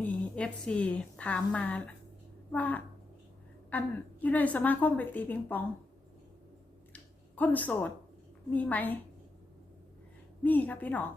มีเอฟซีถามมาว่า อันอยู่ในสมาคมไปตีปิงปอง คนโสดมีไหม มีครับพี่น้อง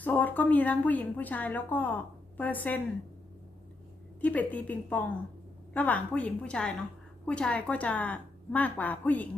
โสดก็มีทั้งผู้หญิงผู้ชายแล้วก็เปอร์เซ็นต์ที่ไปตีปิงปอง ระหว่างผู้หญิงผู้ชายเนาะผู้ชายก็จะมากกว่าผู้หญิง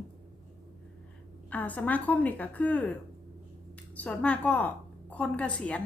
สมาคมนี่ก็คือ ส่วนมากก็คนเกษียณ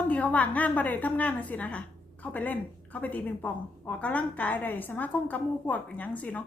คนที่เขาว่างงานบริเวทำงานน่ะสินะคะ เขาไปเล่น เขาไปตีปิงปอง ออกกำลังกายได้สมาคมกับมู่พวกอย่างสิเนาะ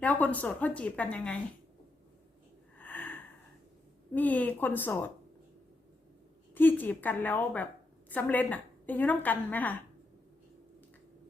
แล้วคนโสดเขาจีบกันยังไง มีคนโสด ที่จีบกันแล้วแบบสำเร็จน่ะเป็นยุ่น้ำกันไหมคะ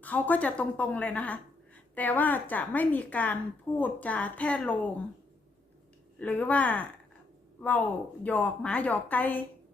เขาก็จะตรงๆเลยนะคะ แต่ว่าจะไม่มีการพูดจาแท้โลมหรือว่าเว้าหยอกหมาหยอกไก่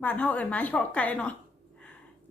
บ้านเฮาเอิญมาหยอกไก่เนาะ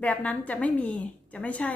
แบบนั้นจะไม่มีจะไม่ใช่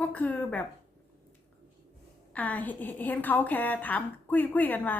ก็คือแบบอ่าเห็นเขาแค่ถามคุยคุยกันว่า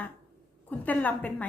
คุณเต้นรำเป็นไหม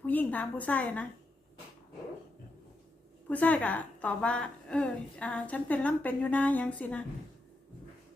ผู้หญิงถามผู้ชายนะ ผู้ชายก็ตอบว่า เออ อ่า ฉันเป็นล่ำเป็นอยู่หน้ายังสินะ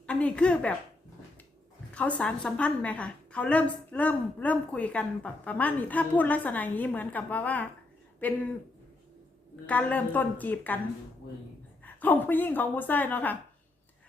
อันนี้คือแบบเขาสารสัมพันธ์ไหมคะเขาเริ่มเริ่มเริ่มคุยกันประมาณนี้ถ้าพูดลักษณะอย่างนี้เหมือนกับว่าว่า เป็นการเริ่มต้นจีบกัน ของผู้หญิงของผู้ชายเนาะค่ะ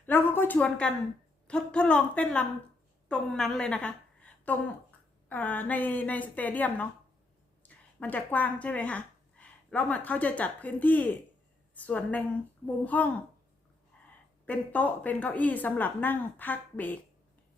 แล้วเขาก็ชวนกันทดทดลองเต้นรำตรงนั้นเลยนะคะ ตรงในในสเตเดียมเนาะมันจะกว้างใช่ไหมคะแล้วมันเขาจะจัดพื้นที่ส่วนหนึ่งมุมห้อง เป็นโต๊ะเป็นเก้าอี้สำหรับนั่งพักเบรก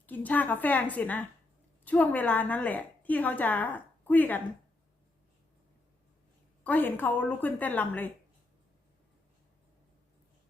กินชากาแฟสินะ ช่วงเวลานั้นแหละ ที่เขาจะคุยกัน ก็เห็นเขาลุกขึ้นเต้นรำเลย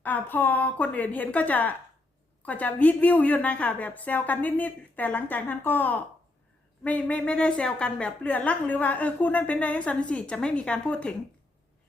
อ่าพอคนอื่นเห็นก็จะก็จะวิดวิวอยู่นะคะแบบแซวกันนิดๆแต่หลังจากนั้นก็ไม่ไม่ไม่ได้แซวกันแบบเลือดลั่งหรือว่าเออคู่นั้นเป็นได้สันสิจะไม่มีการพูดถึง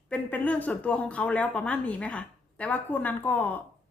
เป็นเป็นเรื่องส่วนตัวของเขาแล้วประมาณนี้ไหมคะแต่ว่าคู่นั้นก็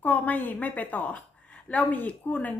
ก็ไม่ไม่ไปต่อ แล้วมีอีกคู่หนึ่ง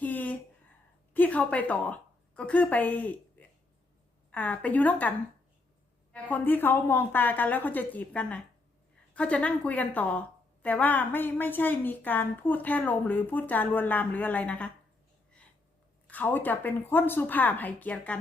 ที่ที่เขาไปต่อก็คือไป อ่าไปอยู่น้องกัน แต่คนที่เขามองตากันแล้วเขาจะจีบกันนะเขาจะนั่งคุยกันต่อ แต่ว่าไม่ไม่ใช่มีการพูดแท้ลมหรือพูดจาลวนลามหรืออะไรนะคะ เขาจะเป็นคนสุภาพให้เกียรติกัน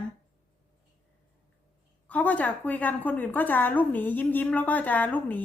เขาก็จะคุยกันคนอื่นก็จะลูกหนียิ้มยิ้มแล้วก็จะลูกหนี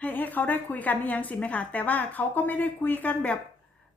ให้ให้เขาได้คุยกันนี่ยังสิไหมคะแต่ว่าเขาก็ไม่ได้คุยกันแบบ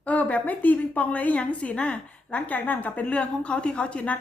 เออ แบบไม่ตีปิงปองเลยยังสินะหลังจากนั้นก็เป็นเรื่องของเขาที่เขาจะนัด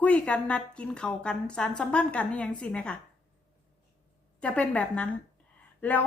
คุยกันนัดกินเขากันสารสัมพันธ์กันนี่ยังสิไหมคะจะเป็นแบบนั้น แล้ว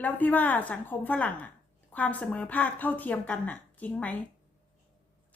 แล้วที่ว่าสังคมฝรั่งอะความเสมอภาคเท่าเทียมกันน่ะ จริงไหม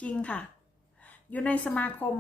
จริงค่ะ อยู่ในสมาคม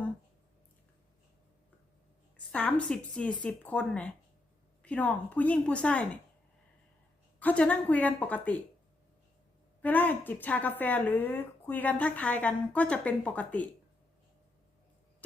สามสิบสี่สิบคนเนี่ยพี่น้องผู้ยิ่งผู้ชายเนี่ยเขาจะนั่งคุยกันปกติ เวลาจิบชากาแฟหรือคุยกันทักทายกันก็จะเป็นปกติ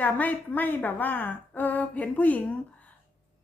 จะไม่ไม่แบบว่า เออ เห็นผู้หญิง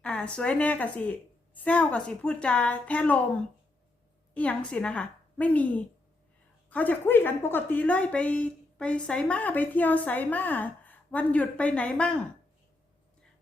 อ่า สวยแน่กับสิแซวกับสิพูดจาแท้ลมอีหยังสินะคะ ไม่มี เขาจะคุยกันปกติเลยไปไปไสมาไปเที่ยวไสมาวันหยุดไปไหนบ้าง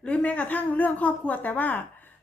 หรือแม้กระทั่งเรื่องครอบครัวแต่ว่า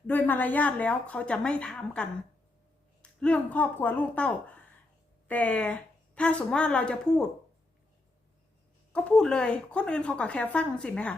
โดยมารยาทแล้วเขาจะไม่ถามกัน เรื่องครอบครัวลูกเต้า แต่ถ้าสมมติว่าเราจะพูด ก็พูดเลย คนอื่นเขาก็แค่ฟังสิไหมคะ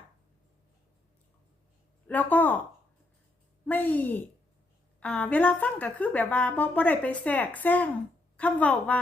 แล้วก็ไม่เวลาฟังก็คือแบบว่าบ่บ่ได้ไปแทรกแซงคำเว้าว่า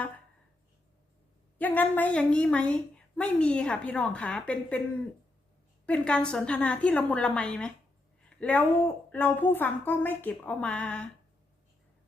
อย่างนั้นไหมอย่างนี้ไหมไม่มีค่ะพี่น้องค่ะเป็นเป็นเป็นการสนทนาที่ละมุนละไมไหมแล้วเราผู้ฟังก็ไม่เก็บเอามา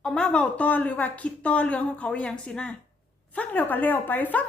เอามาเบาต่อหรือว่าคิดต่อเรื่องของเขาอย่างสินะฟังแล้วก็เร็วไปฟัง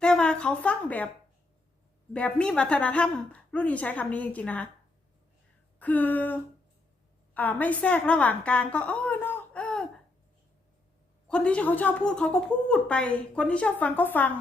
แต่ว่าเขาฟังแบบ แบบมีวัฒนธรรม รุ่นนี้ใช้คำนี้จริงๆนะคะ คืออ่าไม่แทรกระหว่างกลางก็เออเนาะเออ คนที่เขาชอบพูดเขาก็พูดไป คนที่ชอบฟังก็ฟัง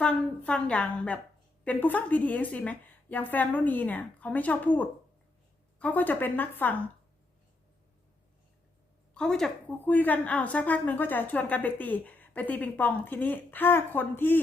ฟังฟังอย่างแบบเป็นผู้ฟังที่ดีสิไหมอย่างแฟนรุ่นนี้เนี่ย เขาไม่ชอบพูด เขาก็จะเป็นนักฟัง เขาก็จะคุยกันอ้าวสักพักหนึ่งก็จะชวนกันไปตี ไปตีปิงปอง ทีนี้ถ้าคนที่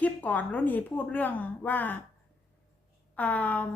คลิปก่อนรุ่นนี้พูดเรื่องว่าอืม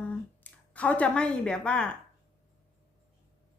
เขาจะไม่แบบว่า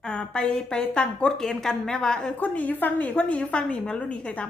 อ่าไปไปตั้งกฎเกณฑ์กันแม้ว่าเออคนนี้อยู่ฟังนี่คนนี้อยู่ฟังนี่เหมือนรุ่นนี้เคยท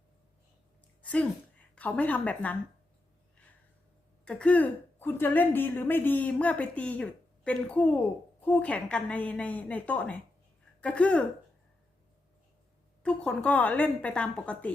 ำซึ่งเขาไม่ทำแบบนั้น ก็คือคุณจะเล่นดีหรือไม่ดีเมื่อไปตีอยู่เป็นคู่คู่แข่งกันในในในโต๊ะเนี่ยก็คือ ทุกคนก็เล่นไปตามปกติ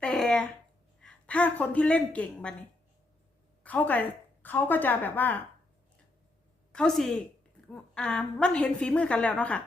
แต่ ถ้าคนที่เล่นเก่งบันนี้เขาก็เขาก็จะแบบว่า เขาสิอ่ามันเห็นฝีมือกันแล้วเนาะค่ะ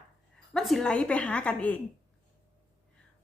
มันสิไหลไปหากันเอง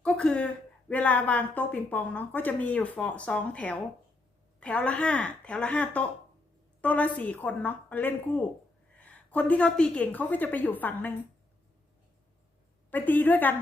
ก็คือเวลาวางโต๊ะปิงปองเนาะก็จะมีอยู่ฟอสองแถว แถวละห้าแถวละห้าโต๊ะ โต๊ะละสี่คนเนาะมันเล่นคู่ คนที่เขาตีเก่งเขาก็จะไปอยู่ฝั่งหนึ่งไปตีด้วยกัน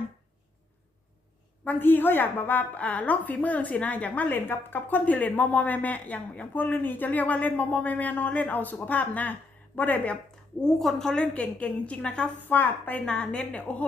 บางทีเขาอยากแบบว่าอ่าลองฝีมือสินะอยากมาเล่นกับกับคนที่เล่นมอมอแม่แม่อย่างอย่างพวกเรื่องนี้จะเรียกว่าเล่นมอมอแม่แม่เนาะเล่นเอาสุขภาพนะบ่ได้แบบอู้คนเขาเล่นเก่งๆจริงๆนะคะฟาดไปนาเน็ตเนี่ยโอ้โห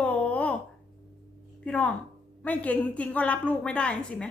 พี่น้องไม่เก่งจริงๆก็รับลูกไม่ได้สิไหม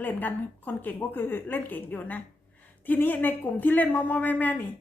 เล่นกันคนเก่งก็คือเล่นเก่งอยู่นะ ทีนี้ในกลุ่มที่เล่นมอมอแม่แม่นี่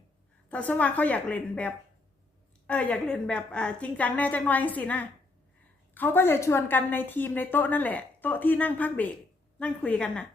ถ้าสมมติว่าเขาอยากเล่นแบบ เอออยากเล่นแบบอ่าจริงจังแน่จังน้อยสินะ เขาก็จะชวนกันในทีมในโต๊ะนั่นแหละ โต๊ะที่นั่งพักเบรกนั่งคุยกันน่ะ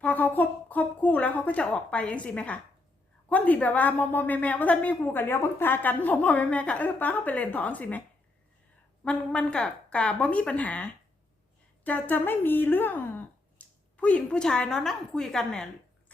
พอเขาครบครบคู่แล้วเขาก็จะออกไปยังสิไหมคะคนที่แบบว่ามอมอแม่แม่ว่าท่านมีครูกับเลี้ยวบังทากันมอมอแม่แม่ก็เออป้าเขาไปเล่นท้องสิแม่มันมันกับกับบ่มีปัญหา จะจะไม่มีเรื่องผู้หญิงผู้ชายเนาะนั่งคุยกันเนี่ย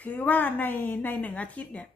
ถือว่าในในหนึ่งอาทิตย์เนี่ย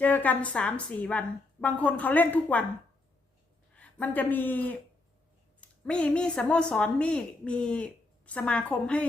เจอกันสามสี่วัน บางคนเขาเล่นทุกวัน มันจะมี มีมีสโมสรมีมีสมาคมให้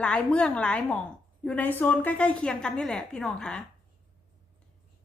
หลายเมืองหลายหม่อง อยู่ในโซนใกล้ๆเคียงกันนี่แหละ พี่น้องคะ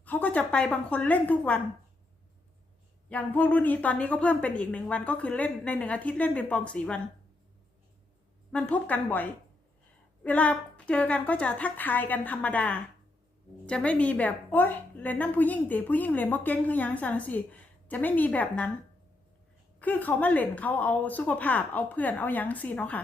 เขาก็จะไปบางคนเล่นทุกวัน อย่างพวกรุ่นนี้ตอนนี้ก็เพิ่มเป็นอีกหนึ่งวันก็คือเล่นในหนึ่งอาทิตย์เล่นเป็นปองสี่วัน มันพบกันบ่อย เวลาเจอกันก็จะทักทายกันธรรมดา จะไม่มีแบบ โอ๊ยเล่นน้ำผู้ยิ่งตีผู้ยิ่งเล่นมอเก้งคือยังสันสิจะไม่มีแบบนั้น คือเขามาเล่นเขาเอาสุขภาพเอาเพื่อนเอายังสิเนาะค่ะ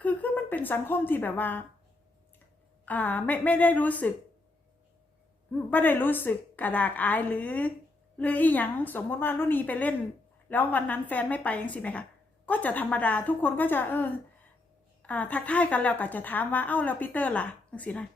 คือคือมันเป็นสังคมที่แบบว่า อ่าไม่ไม่ได้รู้สึกไม่ได้รู้สึกกระดากอายหรือ หรืออีหยังสมมติว่ารุ่นนี้ไปเล่น แล้ววันนั้นแฟนไม่ไปยังสิไหมคะก็จะธรรมดาทุกคนก็จะเอออ่าทักทายกันแล้วก็จะถามว่าเอ้าแล้วปีเตอร์ล่ะจังสินะ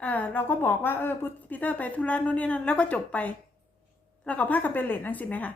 เออเราก็บอกว่าเออปีเตอร์ไปธุระนู่นนี่นั่นแล้วก็จบไป แล้วก็พากันไปเล่นจังสิไหมคะ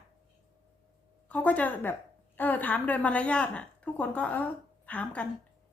เขาก็จะแบบ เออ ถามโดยมารยาทน่ะ ทุกคนก็เออ ถามกัน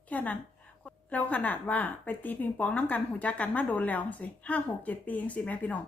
แค่นั้น แล้วขนาดว่าไปตีปิงปองน้ำกันหูจักกันมาโดนแล้วสิห้าหกเจ็ดปียังสิแม่พี่น้อง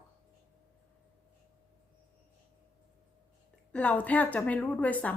เราแทบจะไม่รู้ด้วยซ้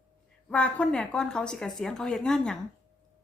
ำว่าคนเนี่ยก้อนเขาสิกเกษียณเขาเห็นงานอย่าง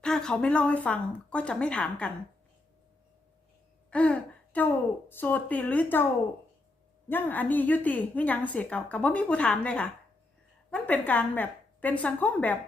ถ้าเขาไม่เล่าให้ฟังก็จะไม่ถามกัน เออ เจ้าโซติหรือเจ้ายังอันนี้ยุติหรือยังเสียกับกับว่ามีผู้ถามเลยค่ะ มันเป็นการแบบเป็นสังคมแบบ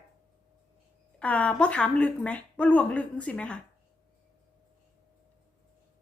อ่าบ่ถามลึกไหมบ่ลวงลึกสิไหมคะ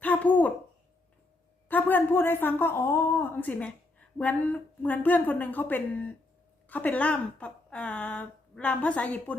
ถ้าพูด ถ้าเพื่อนพูดให้ฟังก็อ๋อจังสิไหมเหมือนเหมือนเพื่อนคนหนึ่งเขาเป็นเขาเป็นล่ามอ่าล่ามภาษาญี่ปุ่น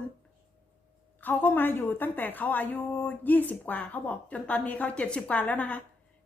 เขาก็มาอยู่ตั้งแต่เขาอายุยี่สิบกว่าเขาบอก จนตอนนี้เขาเจ็ดสิบกว่าแล้วนะคะ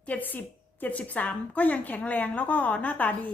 เจ็ดสิบเจ็ดสิบสามก็ยังแข็งแรงแล้วก็หน้าตาดี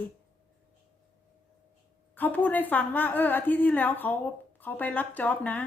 เขาพูดให้ฟังว่า เออ อาทิตย์ที่แล้วเขาเขาไปรับจ็อบนะ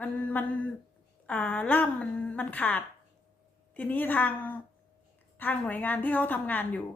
มันมันอ่าล่ามมันมันขาด ทีนี้ทางทางหน่วยงานที่เขาทำงานอยู่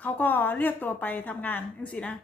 เขาก็เรียกตัวไปทำงานจังสินะ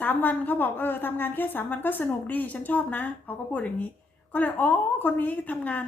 สามวันเขาบอกเออทำงานแค่สามวันก็สนุกดีฉันชอบนะเขาก็พูดอย่างนี้ ก็เลยอ๋อคนนี้ทำงาน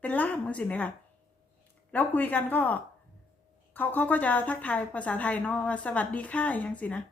เป็นล่ามจังสิไหมคะแล้วคุยกันก็เขาเขาก็จะทักทายภาษาไทยเนาะสวัสดีค่ะอย่างสินะ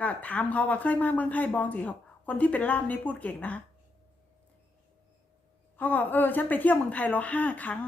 ก็ถามเขาว่าเคยมาเมืองไทยบองสิเขาคนที่เป็นล่ามนี่พูดเก่งนะคะเขาก็เออ ฉันไปเที่ยวเมืองไทยแล้วห้าครั้ง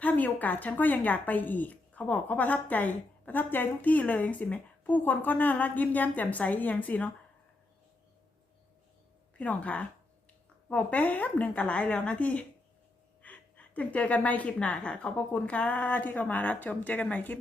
ถ้ามีโอกาสฉันก็ยังอยากไปอีก เขาบอกเขาประทับใจประทับใจทุกที่เลยยังสิไหมผู้คนก็น่ารักยิ้มแย้มแจ่มใสอย่างสิเนาะพี่น้องคะบอกแป๊บหนึ่งกะหลายแล้วนะที่จึงเจอกันใหม่คลิปหน้าค่ะ ขอบพระคุณค่ะที่เข้ามารับชมเจอกันใหม่คลิปหน้า